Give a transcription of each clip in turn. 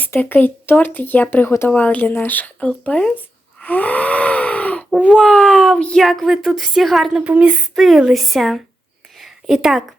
такий торт я приготувала для наших ЛПС. Вау! Як ви тут всі гарно помістилися! І так,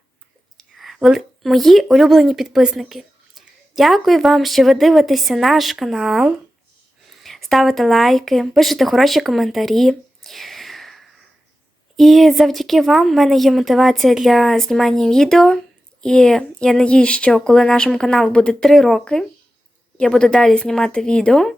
мої улюблені підписники. Дякую вам, що ви дивитеся наш канал, ставите лайки, пишете хороші коментарі. І завдяки вам в мене є мотивація для знімання відео. І я надіюсь, що коли нашому каналу буде 3 роки, я буду далі знімати відео.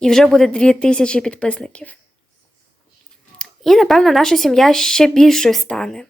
І вже буде 2000 підписників. І, напевно, наша сім'я ще більшою стане.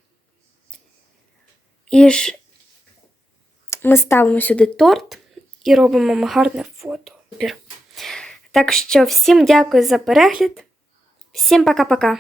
І ж ми ставимо сюди торт і робимо гарне фото. Так що всім дякую за перегляд. Всім пока-пока.